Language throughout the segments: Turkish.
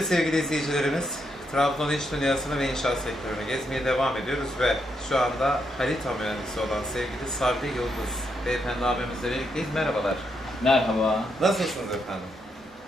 Evet sevgili izleyicilerimiz, Trabzon iş dünyasını ve inşaat sektörünü gezmeye devam ediyoruz ve şu anda harita mühendisi olan sevgili Sabri Yıldız beyefendi abimizle birlikteyiz. Merhabalar. Merhaba. Nasılsınız efendim?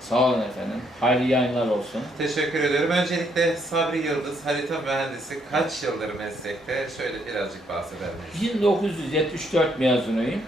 Sağ olun efendim. Hayırlı yayınlar olsun. Teşekkür ederim. Öncelikle Sabri Yıldız harita mühendisi kaç yıldır meslekte? Şöyle birazcık bahseder miyiz? 1974 mezunuyum.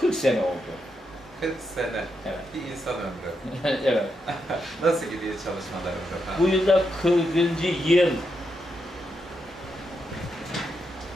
40 sene oldu. 40 sene. Evet. Bir insan ömrü. evet. Nasıl gidiyor çalışmalarınız efendim? Bu yılda 40. yıl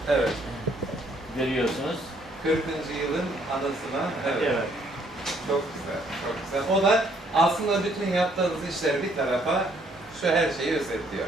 Evet. görüyorsunuz. 40. yılın anısına. Evet. evet. Çok güzel, çok güzel. O da aslında bütün yaptığınız işleri bir tarafa şu her şeyi özetliyor.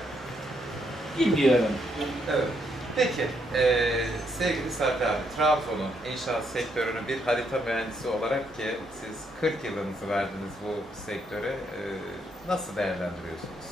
Bilmiyorum. Evet. Peki, eee sevgili Sabri abi, Trabzon'un inşaat sektörünün bir harita mühendisi olarak ki siz 40 yılınızı verdiniz bu sektöre, eee, nasıl değerlendiriyorsunuz?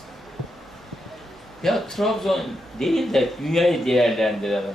Ya Trabzon değil de dünyayı değerlendirelim.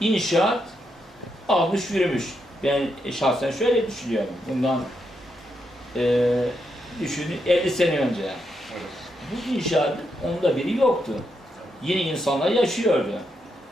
İnşaat almış yürümüş. Ben şahsen şöyle düşünüyorum. Bundan eee düşünün 50 sene önce. Bu inşaatın onda biri yoktu. Yeni insanlar yaşıyordu.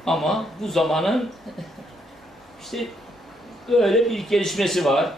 Ama bu zamanın işte böyle bir gelişmesi var.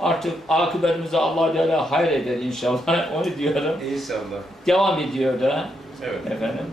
Artık akıbetimize Allah Teala hayır eder inşallah. Onu diyorum. İnşallah. Devam ediyor da Evet. efendim.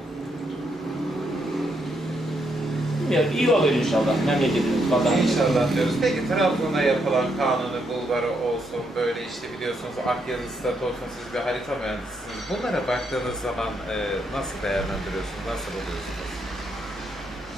Bilmiyorum, iyi olur inşallah memleketimiz falan. İnşallah diyoruz. Peki Trabzon'da yapılan kanunu, bulvarı olsun, böyle işte biliyorsunuz Akyazı Stat olsun, siz bir harita mühendisisiniz. Bunlara baktığınız zaman eee, nasıl değerlendiriyorsunuz, nasıl buluyorsunuz?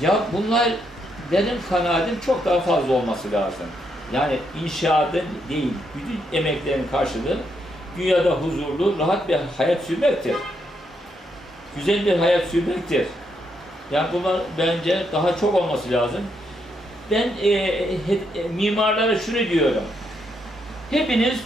Ya bunlar benim kanaatim çok daha fazla olması lazım. Yani inşaatın değil, bütün emeklerin karşılığı dünyada huzurlu, rahat bir hayat sürmektir. Güzel bir hayat sürmektir. Yani bunlar bence daha çok olması lazım. Ben e, e, mimarlara şunu diyorum. Hepiniz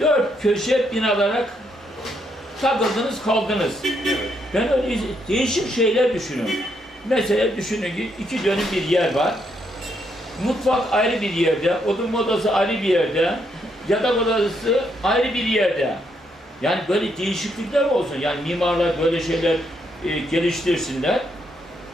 dört köşe binalara takıldınız kaldınız. Ben öyle değişik şeyler düşünüyorum. Mesela düşünün ki iki dönüm bir yer var. Mutfak ayrı bir yerde, oturma odası ayrı bir yerde, yatak odası ayrı bir yerde. Yani böyle değişiklikler olsun. Yani mimarlar böyle şeyler e, geliştirsinler.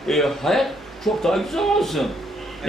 E, hayat çok daha güzel olsun.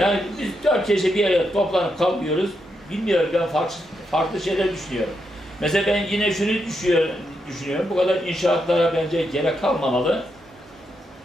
Yani biz dört kişi bir yere toplanıp kalmıyoruz. Bilmiyorum ben farklı, farklı şeyler düşünüyorum. Mesela ben yine şunu düşünüyorum, düşünüyorum. Bu kadar inşaatlara bence gerek kalmamalı.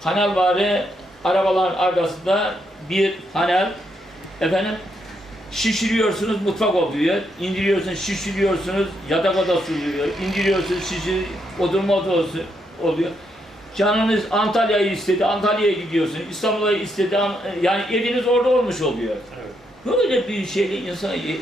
Panelvari arabaların arkasında bir panel efendim şişiriyorsunuz mutfak oluyor. indiriyorsunuz şişiriyorsunuz yatak odası oluyor. indiriyorsunuz şişir oturma odası oluyor. Canınız Antalya'yı istedi, Antalya'ya gidiyorsun. İstanbul'a istedi, An- yani eviniz orada olmuş oluyor. Evet. Böyle bir şeyle insan e, e,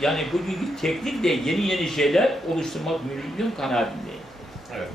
yani bugünkü teknikle yeni yeni şeyler oluşturmak mümkün kanaatindeyim. Evet.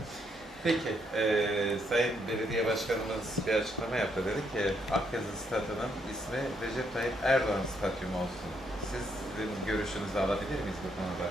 Peki, eee Sayın Belediye Başkanımız bir açıklama yaptı. Dedi ki Akyazı Stadı'nın ismi Recep Tayyip Erdoğan Stadyumu olsun. Sizin görüşünüzü alabilir miyiz bu konuda?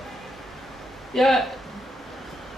Ya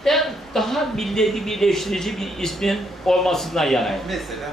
ben daha milleti birleştirici bir ismin olmasından yanayım. Mesela,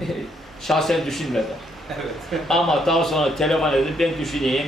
Şahsen düşünmedim. evet. Ama daha sonra telefon edip ben düşüneyim.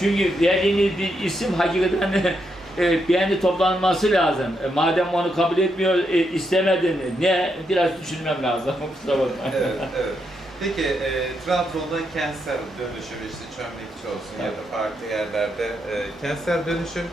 Çünkü verdiğiniz bir isim hakikaten e, beğeni toplanması lazım. E, madem onu kabul etmiyor, e, istemedin. Ne? Biraz düşünmem lazım. Kusura evet, evet. Peki, eee Trabzon'da kentsel dönüşüm, işte çömlekçi olsun ya da farklı yerlerde eee kentsel dönüşüm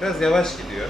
biraz yavaş gidiyor.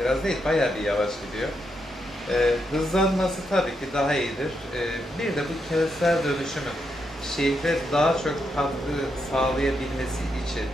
Biraz değil, bayağı bir yavaş gidiyor. Eee, hızlanması tabii ki daha iyidir. Eee, bir de bu kentsel dönüşümün şehre daha çok katkı sağlayabilmesi için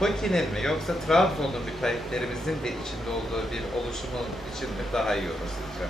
TOKİ'nin mi yoksa Trabzon'un müteahhitlerimizin de içinde olduğu bir oluşumun için mi daha iyi olur sizce?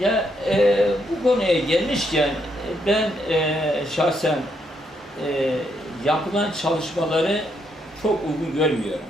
Ya e, bu konuya gelmişken e, ben e, şahsen e, yapılan çalışmaları çok uygun görmüyorum.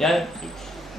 Yani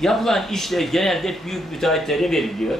yapılan işler genelde büyük müteahhitlere veriliyor.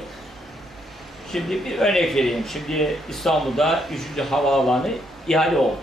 Şimdi bir örnek vereyim. Şimdi İstanbul'da 3. havaalanı ihale oldu.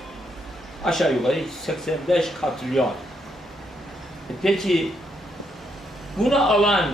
Aşağı yukarı 85 katrilyon. E Peki bunu alan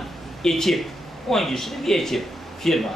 ekip, 10 kişilik bir ekip, firma.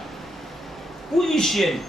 Bu işin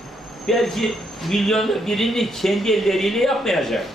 belki milyonda birini kendi elleriyle yapmayacak.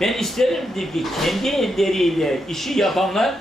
Ben isterim ki kendi elleriyle işi yapanlar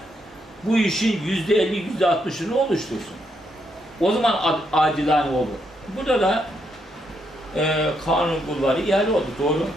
bu işin yüzde elli, yüzde altmışını oluştursun. O zaman ad- adilane olur. Burada da e, kanun kulları ihale oldu, doğru.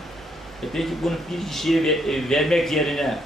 E peki bunu bir kişiye e, vermek yerine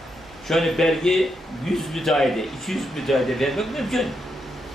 şöyle belki 100 müteahhide, 200 müteahhide vermek mümkün.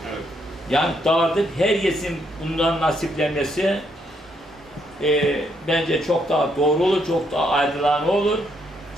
Evet. Yani dağıtıp her yesin bundan nasiplenmesi e, bence çok daha doğru olur, çok daha aydınlanma olur.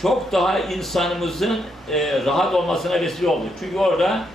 Çok daha insanımızın e, rahat olmasına vesile olur. Çünkü orada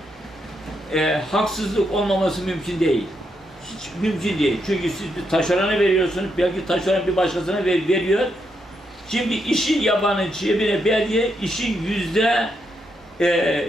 e, haksızlık olmaması mümkün değil. Hiç mümkün değil. Çünkü siz bir taşerona veriyorsunuz, belki taşeron bir başkasına ver, veriyor. Şimdi işin yabanın cebine belge, işin yüzde e,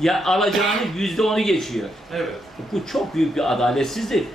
ya alacağının yüzde onu geçiyor. Evet. Bu çok büyük bir adaletsizlik.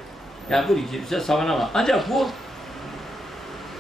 Yani bunu kimse savunamaz. Ancak bu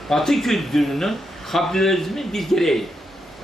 Batı kültürünün kapitalizmin bir gereği.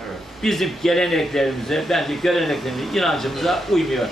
Evet. Bizim geleneklerimize, bence geleneklerimize, inancımıza uymuyor.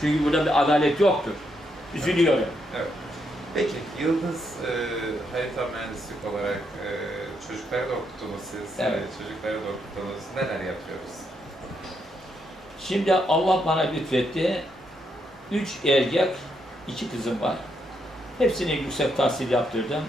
Çünkü burada bir adalet yoktur. Üzülüyorum. Evet. Peki Yıldız e, harita mühendislik olarak e, çocukları da okuttunuz siz. Evet. E, çocukları da okuttunuz. Neler yapıyoruz? Şimdi Allah bana lütfetti. Üç erkek, iki kızım var. Hepsine yüksek tahsil yaptırdım.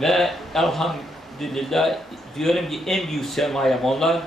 Ve elhamdülillah diyorum ki en büyük sermayem onlar.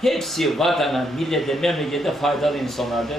Hepsi vatana, millete, memlekete faydalı insanlardır.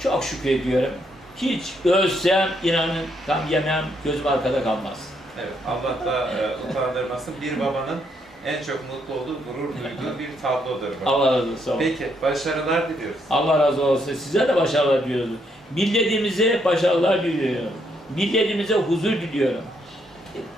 Çok şükür ediyorum. Hiç ölsem inanın tam yemem, gözüm arkada kalmaz. Evet. Allah da e, utandırmasın. Bir babanın en çok mutlu olduğu, gurur duyduğu bir tablodur bu. Allah razı olsun. Peki başarılar diliyoruz. Allah razı olsun. Size de başarılar diliyorum. Milletimize başarılar diliyorum. Milletimize huzur diliyorum.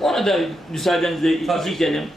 Ona da müsaadenizle Tabii.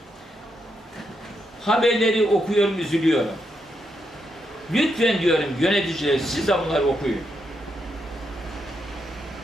Haberleri okuyorum, üzülüyorum. Lütfen diyorum yöneticiler siz de bunları okuyun.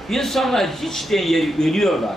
İnsanlar hiçten yeri ölüyorlar.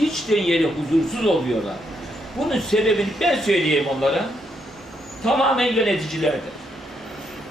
Hiçten yeri huzursuz oluyorlar. Bunun sebebini ben söyleyeyim onlara. Tamamen yöneticilerdir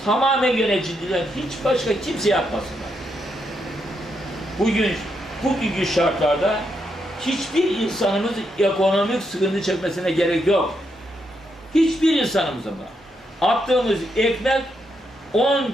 tamamen yöneticiler hiç başka kimse yapmasınlar. Bugün bugünkü şartlarda hiçbir insanımız ekonomik sıkıntı çekmesine gerek yok. Hiçbir insanımızın da. Attığımız ekmek 10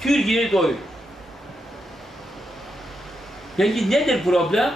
Türkiye'yi doyurur. Peki nedir problem?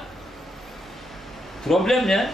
Problem ne?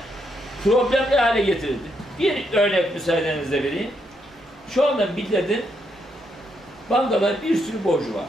Problem ne hale getirildi? Bir örnek müsaadenizle vereyim. Şu anda milletin bankalar bir sürü borcu var.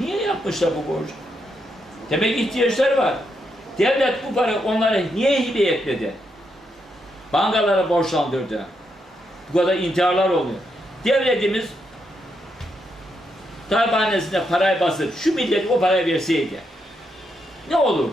Niye yapmışlar bu borcu? Demek ihtiyaçları var. Devlet bu para onlara niye hibe ekledi? Bankalara borçlandırdı. Bu kadar intiharlar oluyor. Devletimiz darphanesine parayı basıp şu millet o parayı verseydi ne olurdu?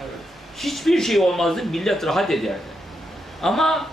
Evet. Hiçbir şey olmazdı, millet rahat ederdi. Ama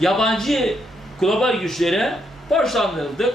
yabancı global güçlere borçlandırıldık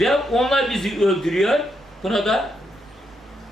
ve onlar bizi öldürüyor. Buna da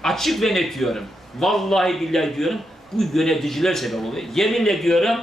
açık ve net diyorum. Vallahi billahi diyorum. Bu yöneticiler sebep oluyor. Yeminle diyorum.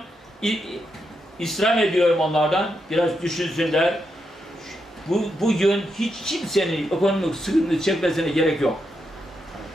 İslam ediyorum onlardan. Biraz düşünsünler. Bu, bugün hiç kimsenin ekonomik sıkıntı çekmesine gerek yok.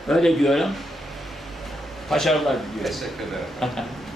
Öyle diyorum. Başarılar diliyorum. Teşekkür ederim.